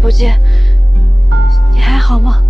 不见，你还好吗？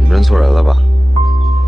你认错人了吧？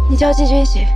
你叫季军行？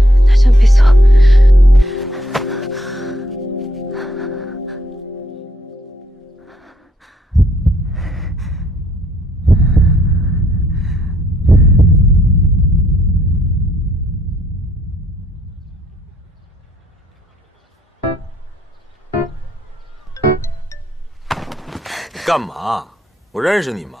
干嘛？我认识你吗？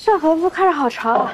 这和服看着好潮啊！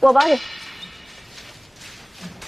我帮你，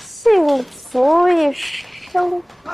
幸福一生。哎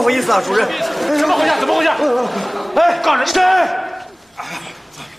哎！不好意思啊，主任。怎么回事？怎么回事？哎，干什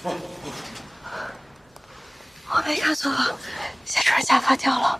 么？我没看错吧？谢主任假发掉了。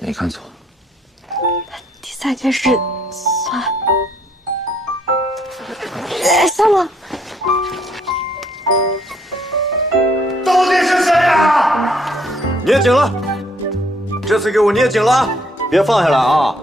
没看错。第三件事算。哎，算了。到底是谁啊？捏紧了，这次给我捏紧了，别放下来啊！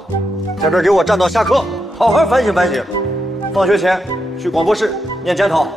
在这儿给我站到下课，好好反省反省。放学前去广播室念检讨。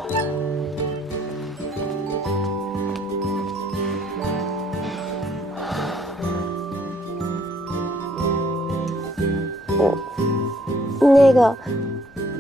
那个，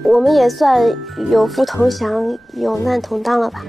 我们也算有福同享，有难同当了吧？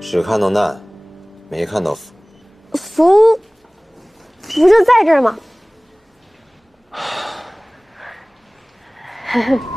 只看到难，没看到福。福，福就在这儿嘛。うん。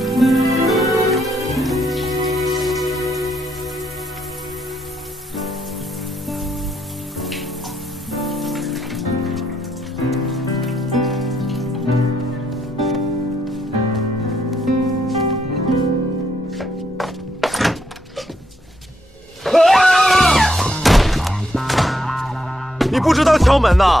门呢？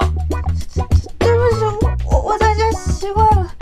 对不起，我我在家习惯了，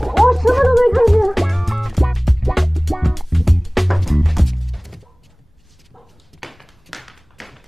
我什么都没看见。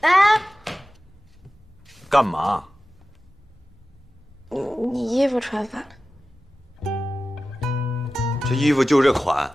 哎，干嘛？你你衣服穿反了。这衣服就这款。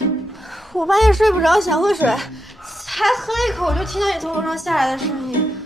我半夜睡不着，想喝水，才喝一口就听到你从楼上下来的声音。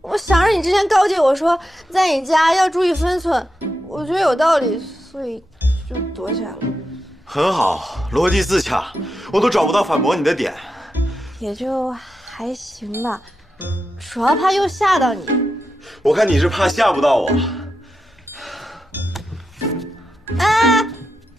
我想着你之前告诫我说，在你家要注意分寸，我觉得有道理，所以就躲起来了。很好，逻辑自洽，我都找不到反驳你的点。也就还行吧，主要怕又吓到你。我看你是怕吓不到我。哎，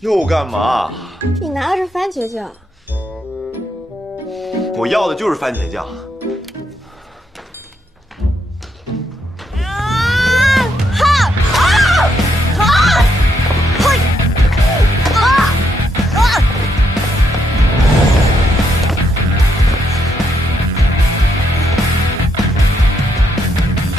又干嘛？你拿的是番茄酱。我要的就是番茄酱。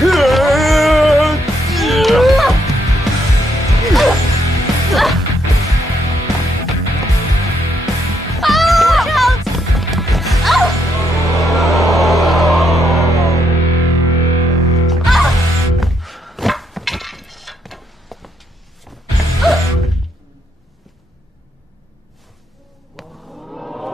Thank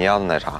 你要的奶茶。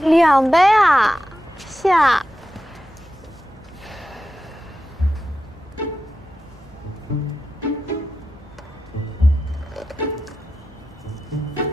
两杯啊，谢啊。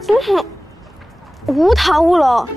嗯，无糖乌龙，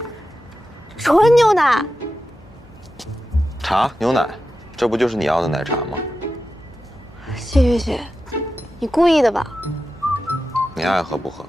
纯牛奶。茶、牛奶，这不就是你要的奶茶吗？谢月雪，你故意的吧？你爱喝不喝？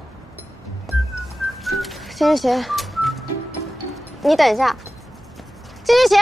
金玉贤，你等一下。金玉贤，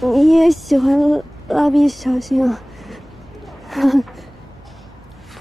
你也喜欢蜡笔小新啊？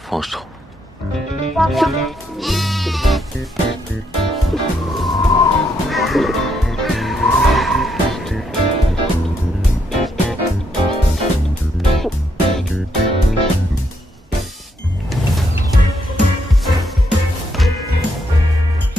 放手。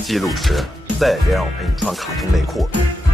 记录时，再也别让我陪你穿卡通内裤了。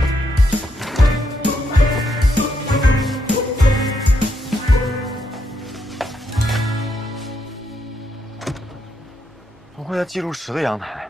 在记录室的阳台？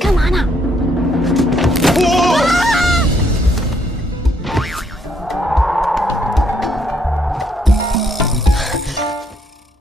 干嘛呢？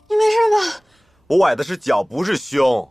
你没事吧？我崴的是脚，不是胸。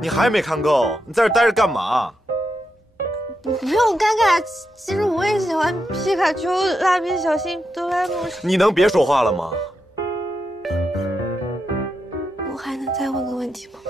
你还没看够？你在这待着干嘛？不用尴尬，其实我也喜欢皮卡丘、蜡笔小新、哆啦 A 梦。你能别说话了吗？问题吗？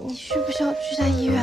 你需不需要去趟医院？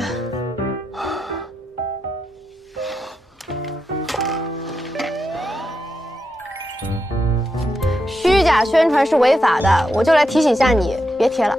虚假宣传是违法的，我就来提醒一下你，别贴了。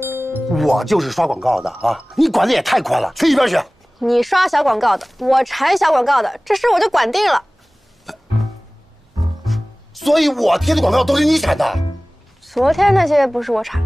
我就是刷广告的啊！你管的也太宽了，去一边去！你刷小广告的，我缠小广告的，这事我就管定了。所以我贴的广告都是你产的。昨天那些不是我产，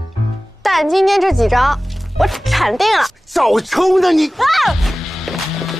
但今天这几张我铲定了。少抽呢你！啊！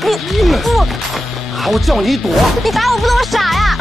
你不，还我叫你躲！你打我不能傻呀！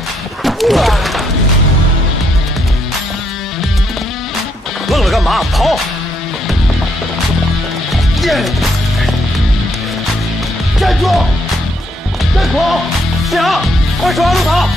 愣了干嘛？跑！站住！别跑！想，快抓住他！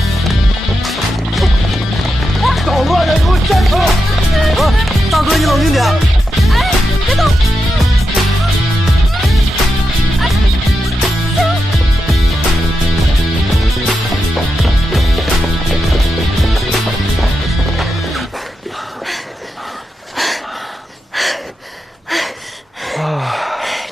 捣乱的，给我站住！啊，大哥，你冷静点。哎，别动！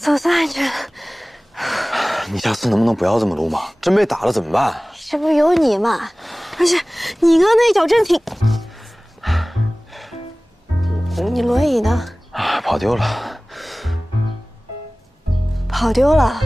总算安全了。你下次能不能不要这么撸嘛？真被打了怎么办？这不有你吗？而且你哥那一脚真挺……你轮椅呢？啊，跑丢了。跑丢了。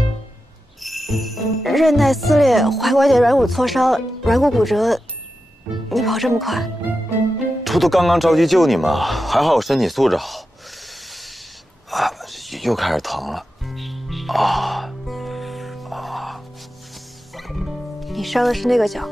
韧带撕裂，踝关节软骨挫伤，软骨骨折。你跑这么快？图图刚刚着急救你嘛？还好我身体素质好。啊，又开始疼了。啊啊！你伤的是那个脚。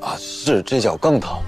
啊，是这脚更疼。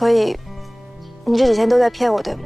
所以，你这几天都在骗我，对吗？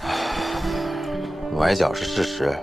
崴脚是事实，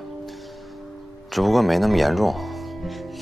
只不过没那么严重。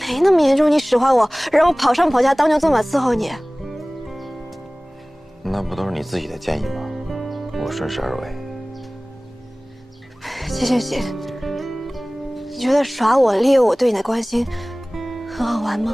没那么严重，你使唤我，让我跑上跑下，当牛做马伺候你。那不都是你自己的建议吗？我顺势而为。行行行，你觉得耍我、利用我对你的关心很好玩吗？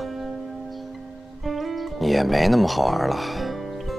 也没那么好玩了。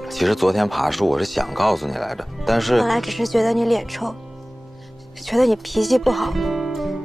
其实昨天爬树，我是想告诉你来着，但是本来只是觉得你脸臭，觉得你脾气不好，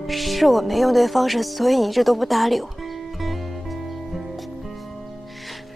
是我没用对方式，所以你一直都不搭理我，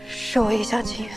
是我一厢情愿，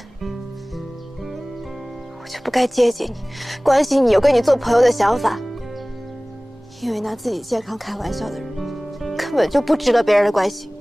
我就不该接近你，关心你，有跟你做朋友的想法，因为拿自己健康开玩笑的人，根本就不值得别人的关心。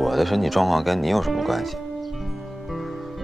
我的身体状况跟你有什么关系？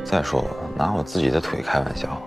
再说了，拿我自己的腿开玩笑，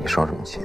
你生什么气？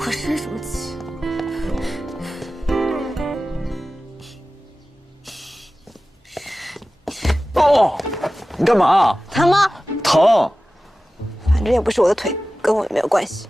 我生什么气？哦，你干嘛？疼吗？疼。反正也不是我的腿，跟我也没有关系。